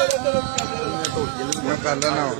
मैं कर लेना हूँ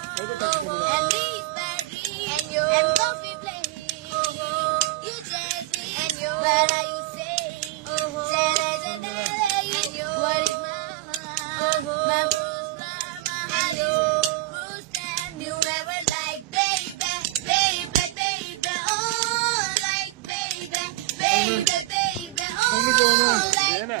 baby, baby, oh, baby,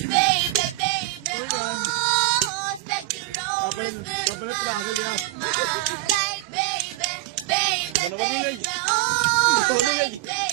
baby, baby, oh, baby, baby, baby, oh, baby, baby,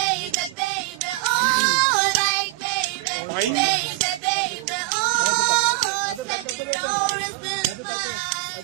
baby, oh, like baby, baby, baby, oh,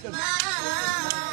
my, my.